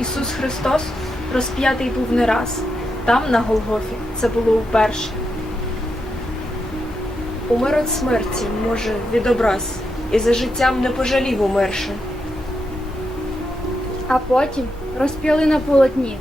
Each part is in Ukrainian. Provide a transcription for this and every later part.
Ісус Христос розп'ятий був не раз. Там, на Голгофі, це було вперше. Умер від смерті, може, від образ, і за життям не пожалів умерши. А потім розп'яли на полотні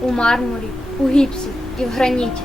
у мармурі, у гіпсі і в граніті.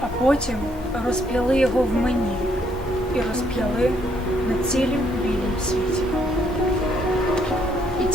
А потім розп'яли його в мені і розп'яли на цілім білім світі.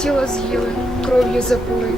Тіло з'їли, кров'ю запили.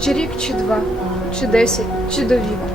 Ще рік чи два, чи десять, чи до віку.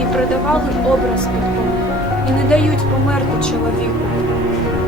І продавали образ під Бога, і не дають померти чоловіку.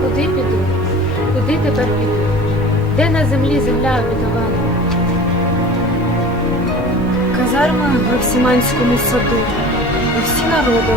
Куди піду? Куди тепер піду? Де на землі земля обітована? Казарма в Евсіманському саду, і всі народи,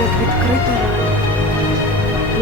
як відкрита рада.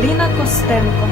Ліна Костенко,